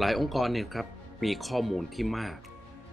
หลายองค์กรเนี่ยครับมีข้อมูลที่มาก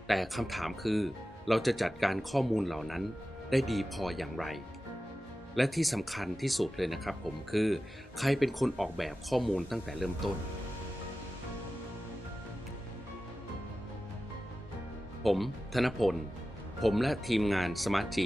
แต่คำถามคือ เราจะจัดการข้อมูลเหล่านั้นได้ดีพออย่างไร และที่สำคัญที่สุดเลยนะครับผมคือ ใครเป็นคนออกแบบข้อมูลตั้งแต่เริ่มต้น ผมธนพล ผมและทีมงาน Smart G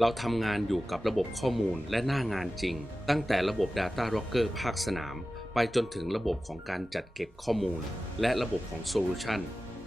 เราทำงานอยู่กับระบบข้อมูลและหน้างานจริง ตั้งแต่ระบบ Data Locker ภาคสนาม ไปจนถึงระบบของการจัดเก็บข้อมูล และระบบของ Solution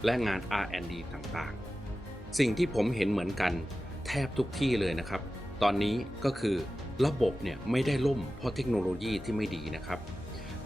และงาน R&D ต่างๆ สิ่งที่ผมเห็นเหมือนกันแทบทุกที่เลยนะครับ ตอนนี้ก็คือระบบเนี่ยไม่ได้ล่มเพราะเทคโนโลยีที่ไม่ดีนะครับ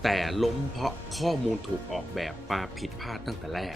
แต่ล้มเพราะข้อมูลถูกออกแบบมาผิดพลาดตั้งแต่แรก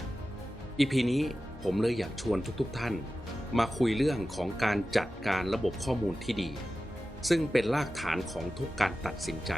EP นี้ผมเลยอยากชวนทุกๆทท่าน มาคุยเรื่องของการจัดการระบบข้อมูลที่ดี ซึ่งเป็นรากฐานของทุกการตัดสินใจ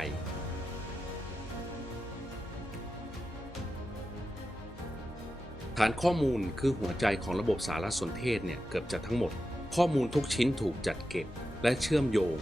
ฐานข้อมูลคือหัวใจของระบบสารสนเทศเนี่ยเกือบจะทั้งหมด ข้อมูลทุกชิ้นถูกจัดเก็บและเชื่อมโยง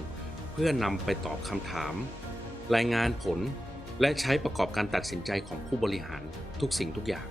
เพื่อนำไปตอบคำถาม รายงานผล และใช้ประกอบการตัดสินใจของผู้บริหารทุกสิ่งทุกอย่าง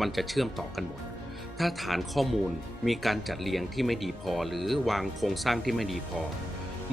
มันจะเชื่อมต่อกันหมด ถ้าฐานข้อมูลมีการจัดเรียงที่ไม่ดีพอ หรือวางโครงสร้างที่ไม่ดีพอ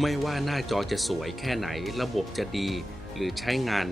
ไม่ว่าหน้าจอจะสวยแค่ไหน ระบบจะดี หรือใช้งาน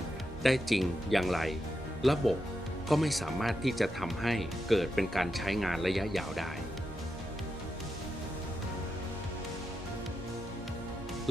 ได้จริงอย่างไร ระบบ ก็ไม่สามารถที่จะทำให้เกิดเป็นการใช้งานระยะยาวได้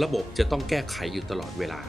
ระบบจะต้องแก้ไขอยู่ตลอดเวลา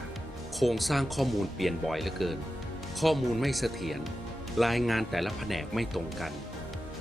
โครงสร้างข้อมูลเปลี่ยนบ่อยเหลือเกิน ข้อมูลไม่เสถียรรายงานแต่ละแผนกไม่ตรงกัน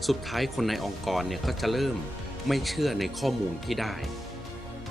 สุดท้ายคนในองค์กรเนี่ยก็จะเริ่มไม่เชื่อในข้อมูลที่ได้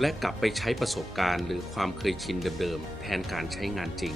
และกลับไปใช้ประสบการณ์ หรือความเคยชินเดิมๆแทนการใช้งานจริง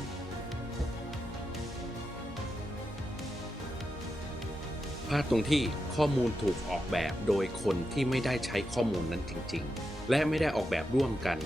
พลาดตรงที่ข้อมูลถูกออกแบบโดยคนที่ไม่ได้ใช้ข้อมูลนั้นจริง ๆ และไม่ได้ออกแบบร่วมกัน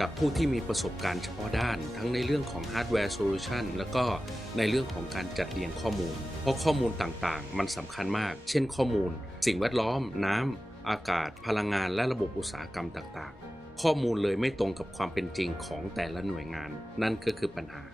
กับผู้ที่มีประสบการณ์เฉพาะด้าน ทั้งในเรื่องของฮาร์ดแวร์โซลูชันแล้วก็ในเรื่องของการจัดเรียงข้อมูล เพราะข้อมูลต่างๆ มันสำคัญมาก เช่นข้อมูล สิ่งแวดล้อม น้ำอากาศ พลังงาน และระบบอุตสาหกรรมต่างๆ ข้อมูลเลยไม่ตรงกับความเป็นจริงของแต่ละหน่วยงาน นั่นก็คือปัญหา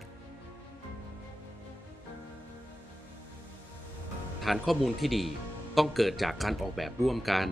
ฐานข้อมูลที่ดีต้องเกิดจากการออกแบบร่วมกัน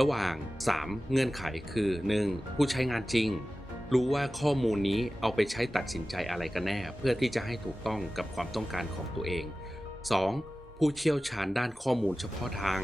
ระหว่าง 3 เงื่อนไขคือ 1. ผู้ใช้งานจริง รู้ว่าข้อมูลนี้เอาไปใช้ตัดสินใจอะไรกันแน่ เพื่อที่จะให้ถูกต้องกับความต้องการของตัวเอง 2. ผู้เชี่ยวชาญด้านข้อมูลเฉพาะทาง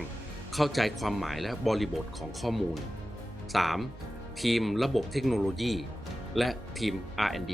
เข้าใจความหมายและบริบทของข้อมูล 3. ทีมระบบเทคโนโลยี และทีม R&D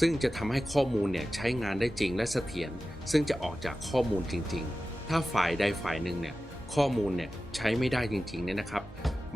ซึ่งจะทำให้ข้อมูลเนี่ยใช้งานได้จริงและเสถียรซึ่งจะออกจากข้อมูลจริง ๆ ถ้าฝ่ายใดฝ่ายหนึ่งเนี่ยข้อมูลเนี่ยใช้ไม่ได้จริงๆเนี่ยนะครับ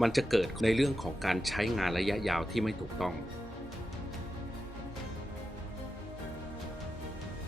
มันจะเกิดในเรื่องของการใช้งานระยะยาวที่ไม่ถูกต้อง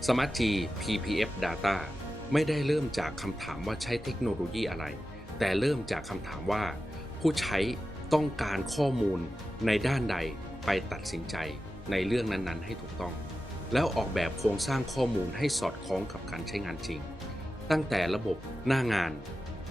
Smart G PPF Data ไม่ได้เริ่มจากคำถามว่าใช้เทคโนโลยีอะไร แต่เริ่มจากคำถามว่า ผู้ใช้ต้องการข้อมูลในด้านใดไปตัดสินใจในเรื่องนั้นๆ ให้ถูกต้อง แล้วออกแบบโครงสร้างข้อมูลให้สอดคล้องกับการใช้งานจริง ตั้งแต่ระบบหน้างาน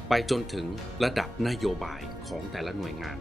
ไปจนถึงระดับนโยบายของแต่ละหน่วยงาน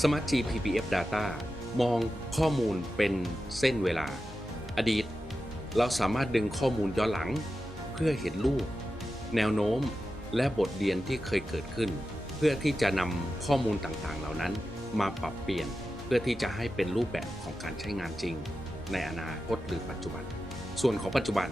Smart G PPF Data มองข้อมูลเป็นเส้นเวลา อดีต เราสามารถดึงข้อมูลย้อนหลัง เพื่อเห็นรูป แนวโน้มและบทเรียนที่เคยเกิดขึ้น เพื่อที่จะนำข้อมูลต่างๆ เหล่านั้นมาปรับเปลี่ยน เพื่อที่จะให้เป็นรูปแบบของการใช้งานจริง ในอนาคตหรือปัจจุบัน ส่วนของปัจจุบัน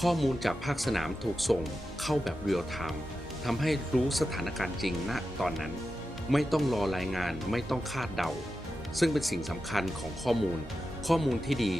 ข้อมูลจากภาคสนามถูกส่งเข้าแบบเรียลไทม์ทำให้รู้สถานการณ์จริงณตอนนั้น ไม่ต้องรอรายงานไม่ต้องคาดเดา ซึ่งเป็นสิ่งสำคัญของข้อมูล ข้อมูลที่ดี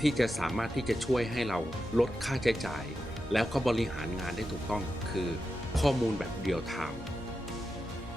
ที่จะสามารถที่จะช่วยให้เราลดค่าใช้จ่าย แล้วก็บริหารงานได้ถูกต้องคือข้อมูลแบบเรียลไทม์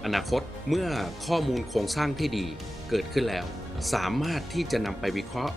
อนาคตเมื่อข้อมูลโครงสร้างที่ดีเกิดขึ้นแล้ว สามารถที่จะนำไปวิเคราะห์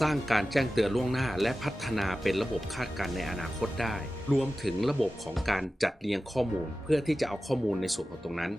สร้างการแจ้งเตือนล่วงหน้า และพัฒนาเป็นระบบคาดการณ์ในอนาคตได้ รวมถึงระบบของการจัดเรียงข้อมูล เพื่อที่จะเอาข้อมูลในส่วนของตรงนั้น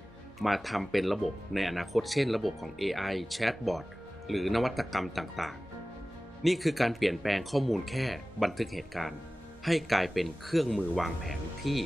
มาทำเป็นระบบในอนาคต เช่น ระบบของ AI แชทบอทหรือนวัตกรรมต่างๆ นี่คือการเปลี่ยนแปลงข้อมูลแค่บันทึกเหตุการณ์ ให้กลายเป็นเครื่องมือวางแผนที่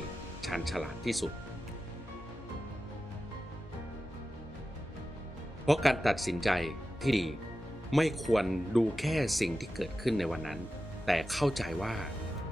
ชาญฉลาดที่สุด เพราะการตัดสินใจที่ดี ไม่ควรดูแค่สิ่งที่เกิดขึ้นในวันนั้น แต่เข้าใจว่า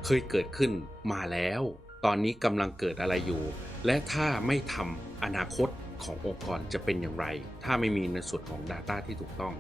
เคยเกิดขึ้นมาแล้ว ตอนนี้กำลังเกิดอะไรอยู่ และถ้าไม่ทำอนาคตขององค์กรจะเป็นอย่างไร ถ้าไม่มีในส่วนของ Data ที่ถูกต้อง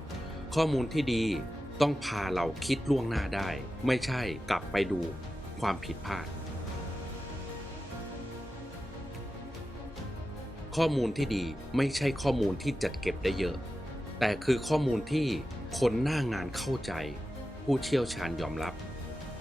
ข้อมูลที่ดีต้องพาเราคิดล่วงหน้าได้ ไม่ใช่กลับไปดูความผิดพลาด ข้อมูลที่ดีไม่ใช่ข้อมูลที่จัดเก็บได้เยอะ แต่คือข้อมูลที่ คนหน้างานเข้าใจ ผู้เชี่ยวชาญยอมรับ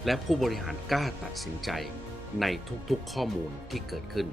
และผู้บริหารกล้าตัดสินใจในทุกๆข้อมูลที่เกิดขึ้น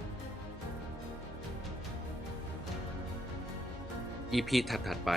EP ถัดๆไป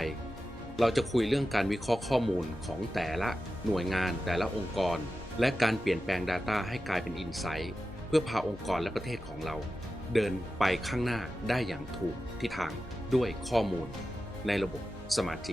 เราจะคุยเรื่องการวิเคราะห์ข้อมูลของแต่ละหน่วยงานแต่ละองค์กร และการเปลี่ยนแปลง Data ให้กลายเป็น Insight เพื่อพาองค์กรและประเทศของเรา เดินไปข้างหน้าได้อย่างถูกทิศทางด้วยข้อมูลในระบบ Smart G